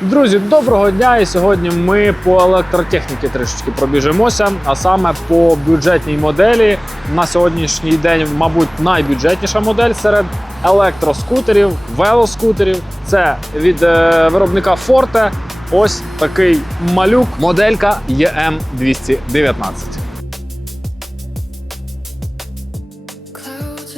Друзі, доброго дня! І сьогодні ми по електротехніці трішечки пробіжимося, а саме по бюджетній моделі. На сьогоднішній день, мабуть, найбюджетніша модель серед електроскутерів, велоскутерів. Це від е, виробника Forte. Ось такий малюк, моделька EM219.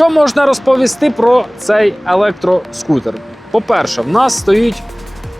Що можна розповісти про цей електроскутер? По-перше, в нас стоїть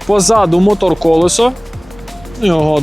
позаду мотор колесо. Його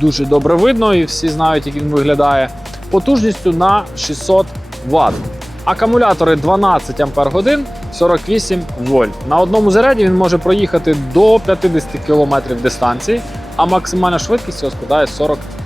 дуже добре видно, і всі знають, як він виглядає. Потужністю на 600 Вт. Акумулятори 12 Ах 48 вольт. На одному заряді він може проїхати до 50 км дистанції, а максимальна швидкість його складає 40 км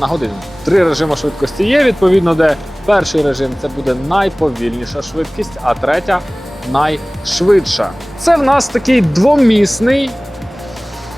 на годину. Три режими швидкості є. Відповідно, де перший режим це буде найповільніша швидкість, а третя найшвидша. Це в нас такий двомісний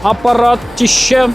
апаратіще.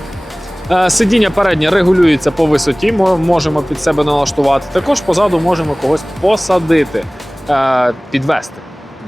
Е, Сидіння переднє регулюється по висоті, ми можемо під себе налаштувати. Також позаду можемо когось посадити, е, підвести.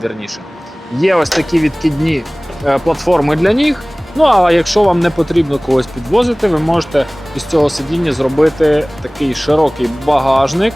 Вірніше. Є ось такі відкидні е, платформи для ніг. Ну а якщо вам не потрібно когось підвозити, ви можете із цього сидіння зробити такий широкий багажник,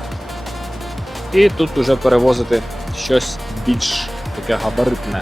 і тут вже перевозити щось більш таке габаритне.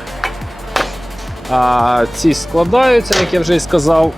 А, ці складаються, як я вже й сказав.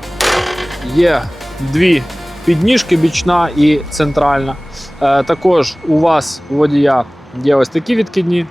Є дві підніжки, бічна і центральна. Е, також у вас, у водія, є ось такі відкидні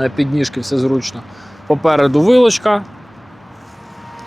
е, підніжки, все зручно. Попереду вилочка,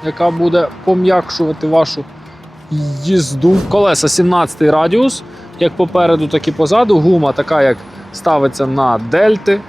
яка буде пом'якшувати вашу їзду. Колеса 17 радіус, як попереду, так і позаду. Гума така, як ставиться на дельти.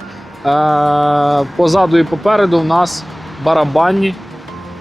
Е, позаду і попереду в нас барабанні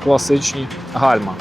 класичні гальма.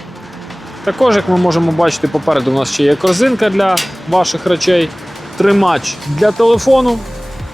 Також, як ми можемо бачити, попереду у нас ще є корзинка для ваших речей, тримач для телефону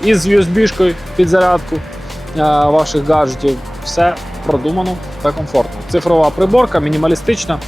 із USB-шкою під зарядку е, ваших гаджетів. Все продумано та комфортно. Цифрова приборка, мінімалістична.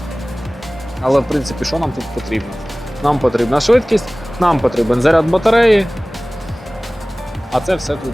Але в принципі, що нам тут потрібно? Нам потрібна швидкість, нам потрібен заряд батареї. А це все тут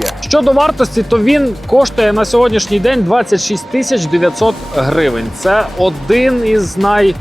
є. Щодо вартості, то він коштує на сьогоднішній день 26 тисяч 900 гривень. Це один із най.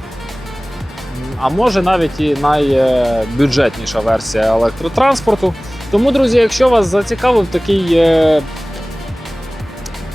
А може навіть і найбюджетніша версія електротранспорту. Тому, друзі, якщо вас зацікавив такий е,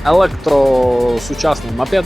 електросучасний мопед,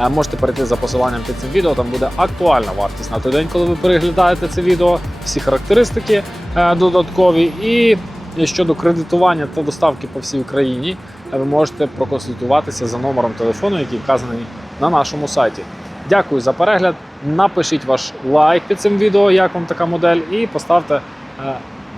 е, можете перейти за посиланням під цим відео. Там буде актуальна вартість на той день, коли ви переглядаєте це відео, всі характеристики е, додаткові. І щодо кредитування та доставки по всій Україні, е, ви можете проконсультуватися за номером телефону, який вказаний на нашому сайті. Дякую за перегляд. Напишіть ваш лайк під цим відео, як вам така модель, і поставте,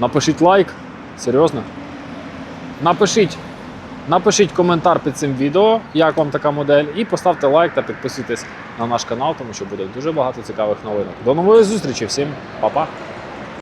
напишіть лайк. Серйозно. Напишіть, напишіть коментар під цим відео, як вам така модель, і поставте лайк та підписуйтесь на наш канал, тому що буде дуже багато цікавих новинок. До нової зустрічі, всім па-па!